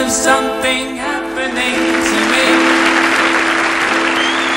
of something happening to me.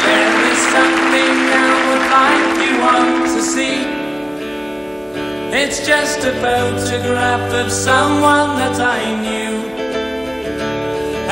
There is something I would like you want to see. It's just a photograph of someone that I knew.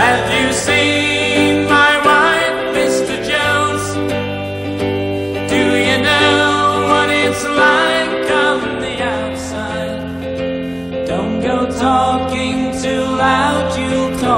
Have you seen my wife, Mr. Jones? Do you know what it's like on the outside?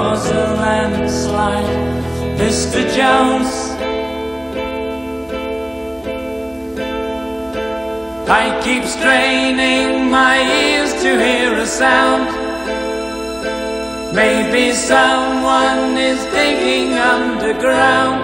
You'll a landslide, Mr. Jones. I keep straining my ears to hear a sound. Maybe someone is digging underground.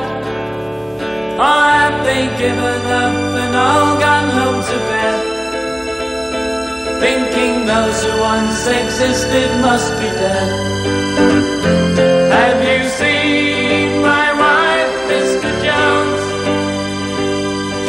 Or have they given up and all gone home to bed? Thinking those who once existed must be dead.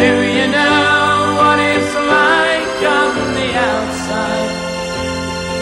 Do you know what it's like on the outside?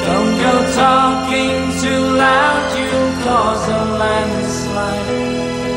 Don't go talking too loud, you'll cause a landslide,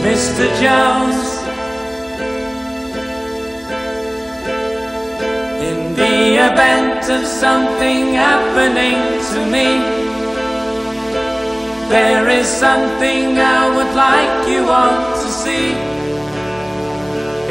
Mr. Jones. In the event of something happening to me, there is something I would like you all to see.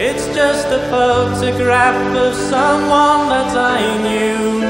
It's just a photograph of someone that I knew.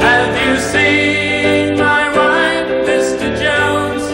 Have you seen my wife, Mr. Jones?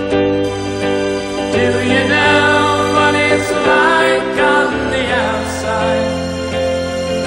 Do you know what it's like on the outside?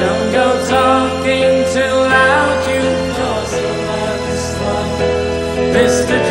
Don't go talking too loud, you cause a landslide, Mr.